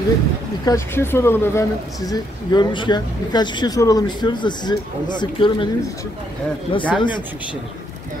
Bir de birkaç bir şey soralım efendim. Sizi görmüşken birkaç bir şey soralım istiyoruz da sizi sık görmediğimiz için. Evet. Nasılsınız? Gelmiyorum çünkü şehir.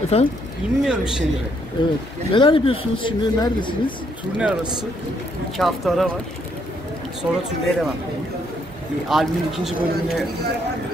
Efendim? İnmiyorum şehire. Evet. Neler yapıyorsunuz şimdi? Neredesiniz? Turne arası. iki hafta ara var. Sonra turneye devam edeyim. Bir albümün ikinci bölümüne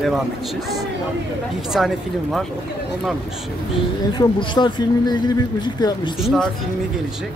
devam edeceğiz. Bir iki tane film var. Onlarla. Ee, en son Burçlar filmiyle ilgili bir müzik de yapmıştınız. Burçlar filmi gelecek.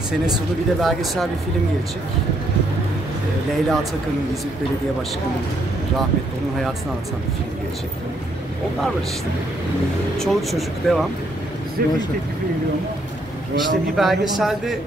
Sene sonu bir de belgesel bir film gelecek. Ee, Leyla Atakan'ın İzmit Belediye Başkanı'nın rahmetli onun hayatını anlatan bir film gelecek. Onlar var işte. Çoluk çocuk devam. Size film teklifi geliyor mu? İşte bir belgeselde e,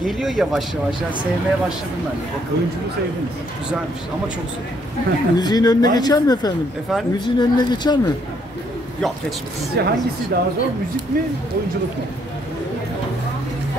geliyor yavaş yavaş. Yani sevmeye başladım ben. de. Oyunculuğu sevdiniz. Güzelmiş ama çok zor. Müziğin önüne geçer mi efendim? Efendim? Müziğin önüne geçer mi? Yok geçmez. Sizce hangisi daha zor? Müzik mi, oyunculuk mu?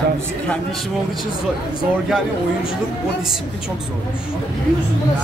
Yani müzik kendi işim olduğu için zor, zor gelmiyor. Oyunculuk o disiplin çok zormuş.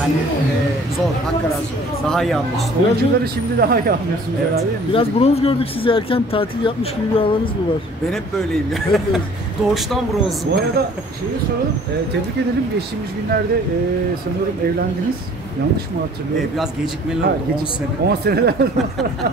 Yani e, zor, hakikaten zor. Daha iyi anlıyorsun. Oyuncuları şimdi daha iyi anlıyorsunuz herhalde değil mi? Biraz bronz gördük sizi erken tatil yapmış gibi bir havanız mı var? Ben hep böyleyim ya. Doğuştan bronzum. Bu arada şeyi soralım, e, tebrik edelim. Geçtiğimiz günlerde e, sanıyorum evlendiniz. Yanlış mı hatırlıyorum? E, biraz gecikmeli Ha, oldu. 10 geçik- sene. 10 seneler.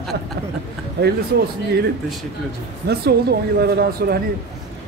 Hayırlısı olsun diyelim. Teşekkür ederim. Nasıl oldu 10 yıl aradan sonra hani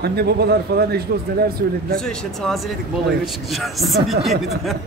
anne babalar falan ecdoz neler söylediler? Güzel işte tazeledik balayına çıkacağız yeniden.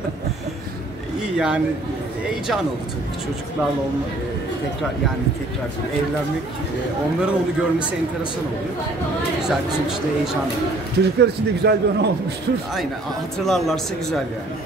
İyi yani heyecan oldu tabii ki çocuklarla olma, e, tekrar yani tekrar evlenmek e, onların onu görmesi enteresan oluyor. Güzel bizim için de heyecanlı. Çocuklar için de güzel bir anı olmuştur. Aynen hatırlarlarsa güzel yani.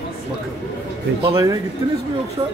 Bakalım. Balayına gittiniz mi yoksa?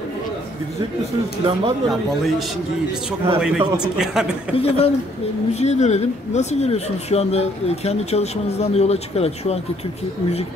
Gidecek misiniz? Plan var mı? Ya balayı işin geyiği biz çok balayına gittik yani. Peki efendim e, müziğe dönelim. Nasıl görüyorsunuz şu anda e, kendi çalışmanızdan da yola çıkarak şu anki Türkiye müzik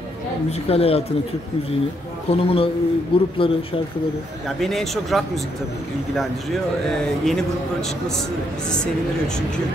müzikal hayatını, Türk müziğini, konumunu, e, grupları, şarkıları? Ya beni en çok rock müzik tabii ilgilendiriyor. Ee, yeni grupların çıkması bizi sevindiriyor çünkü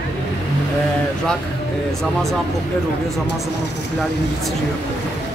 e, rock e, zaman zaman popüler oluyor, zaman zaman o popülerliğini yitiriyor.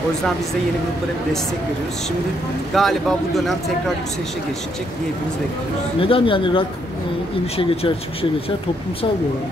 O yüzden biz de yeni gruplara bir destek veriyoruz. Şimdi galiba bu dönem tekrar yükselişe geçecek diye hepimiz bekliyoruz. Neden yani rock e, inişe geçer, çıkışa geçer? Toplumsal bir olay.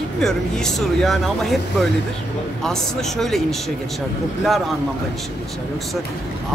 Bilmiyorum iyi soru yani ama hep böyledir. Aslında şöyle inişe geçer, popüler anlamda inişe geçer. Yoksa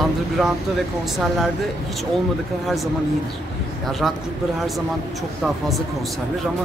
underground'da ve konserlerde hiç olmadığı kadar her zaman iyidir. Ya rock grupları her zaman çok daha fazla konserler ama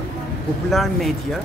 popüler medya,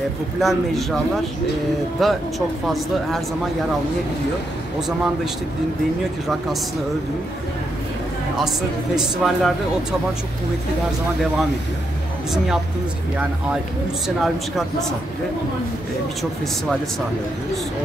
e, popüler mecralar e, da çok fazla her zaman yer almayabiliyor. O zaman da işte den- deniliyor ki rock aslında öldü mü? aslında festivallerde o taban çok kuvvetli her zaman devam ediyor. Bizim yaptığımız gibi yani 3 sene albüm çıkartmasak bile e, birçok festivalde sahne alıyoruz. O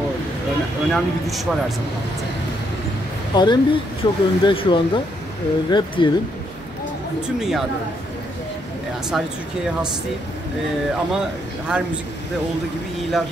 öne- önemli bir güç var her zaman. R&B çok önde şu anda. E, rap diyelim. Tüm dünyada. Yani sadece Türkiye'ye has değil E, ama her müzikte olduğu gibi iyiler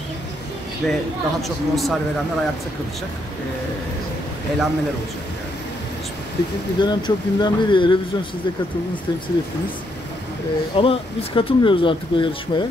ve daha çok konser verenler ayakta kalacak. E, eğlenmeler olacak yani. Peki bir dönem çok gündemdeydi. Eurovision siz de katıldınız, temsil ettiniz. E, ama biz katılmıyoruz artık o yarışmaya.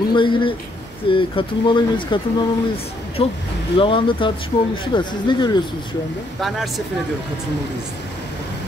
Bununla ilgili e, katılmalı mıyız, katılmamalı mıyız? Çok zamanında tartışma olmuştu da siz ne görüyorsunuz şu anda? Ben her sefer diyorum katılmalıyız.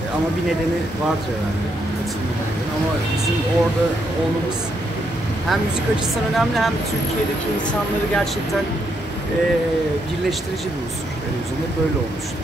E, Ama bir nedeni vardır herhalde katılmamanın. Ama bizim orada olmamız hem müzik açısından önemli hem Türkiye'deki insanları gerçekten e, birleştirici bir unsur. Televizyon hep böyle olmuştu.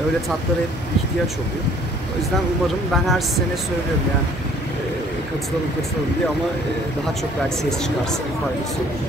E, Öyle tatlara hep ihtiyaç oluyor. O yüzden umarım ben her sene söylüyorum yani e, katılalım katılalım diye ama e, daha çok belki ses çıkarsa bir faydası olur.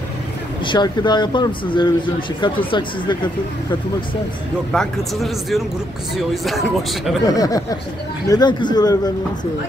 Bir şarkı daha yapar mısınız Eurovision için? Katılsak siz de katıl, katılmak ister misiniz? Yok ben katılırız diyorum grup kızıyor o yüzden boş ver. Neden kızıyorlar ben onu soruyorum.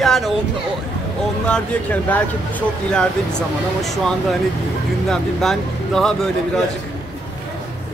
Yani on, o- onlar diyor ki hani belki çok ileride bir zaman ama şu anda hani gündem değil. Ben daha böyle birazcık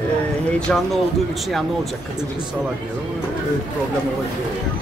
e, heyecanlı olduğum için yani ne olacak katılırız falan diyorum. Bir problem olabiliyor yani.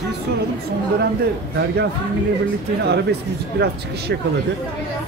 Şey soralım, son dönemde Dergen filmiyle birlikte yine arabesk müzik biraz çıkış yakaladı.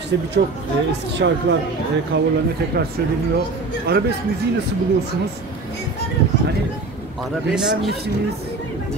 İşte birçok e, eski şarkılar e, coverlarına tekrar söyleniyor. Arabesk müziği nasıl buluyorsunuz? Hani Arabesk dinler misiniz?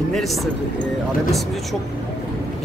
dinleriz tabii. E, arabesk müziği çok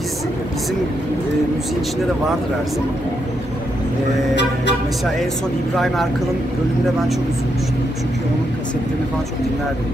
biz bizim e, müziğin içinde de vardır her zaman. E, mesela en son İbrahim Erkal'ın ölümüne ben çok üzülmüştüm. Çünkü onun kasetlerini falan çok dinlerdim.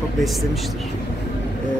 Çok beslemiştir. E,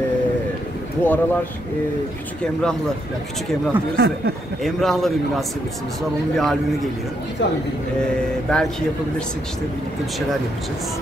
bu aralar e, Küçük Emrah'la, ya Küçük Emrah diyoruz da Emrah'la bir münasebetimiz var. Onun bir albümü geliyor. E, belki yapabilirsek işte birlikte bir şeyler yapacağız.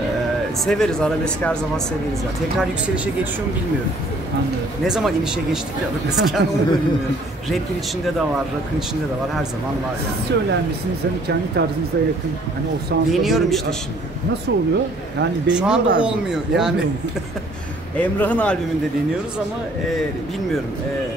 E, severiz, arabesk her zaman severiz. Ya. Tekrar yükselişe geçiyor mu bilmiyorum. Anladım. Ne zaman inişe geçtik ya yani onu bilmiyorum. Rap'in içinde de var, rock'ın içinde de var, her zaman var yani. Söyler misiniz hani kendi tarzınıza yakın hani o Deniyorum işte şimdi. Nasıl oluyor? Yani Şu anda olmuyor yani. Emrah'ın albümünde deniyoruz ama e, bilmiyorum. E,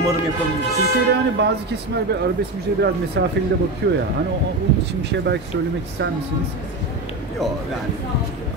umarım yapabiliriz. Türkiye'de hani bazı kesimler bir arabesk müziğe biraz mesafeli de bakıyor ya. Hani o, onun için bir şey belki söylemek ister misiniz? Yok yani.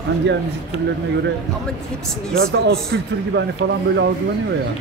Hani diğer müzik türlerine göre Ama hepsini iyi biraz da alt kültür gibi hani falan böyle algılanıyor ya.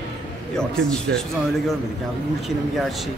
Yok ülkemizde. hiçbir zaman öyle görmedik. Yani bu ülkenin bir gerçeği.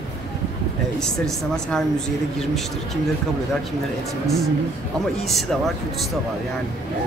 E, ister istemez her müziğe de girmiştir. Kimileri kabul eder, kimileri etmez. Ama iyisi de var, kötüsü de var. Yani e,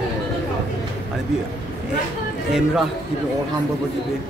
hani bir e, Emrah gibi, Orhan Baba gibi,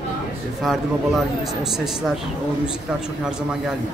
e, Ferdi Babalar gibi o sesler, o müzikler çok her zaman gelmiyor.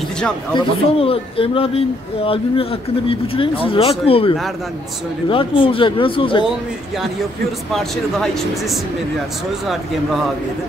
Gideceğim. Peki son olarak Emrah Bey'in e, albümü hakkında bir ipucu verir misiniz? Rock mı söyle- oluyor? Nereden söyledim? Rock mı olacak? Nasıl olacak? Olmuyor. Yani yapıyoruz parçayı da daha içimize sinmedi yani. Söz verdik Emrah abiye de.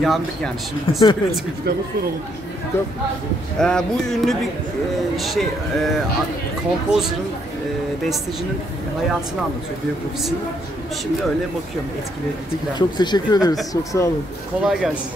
Yandık yani şimdi de söyledik. Kitabı soralım. Kitap. Ee, bu ünlü bir e, şey, e, composer'ın, e, bestecinin hayatını anlatıyor, biyografisini. Şimdi öyle bakıyorum etkili etkiler. Çok teşekkür ederiz. Çok sağ olun. kolay gelsin.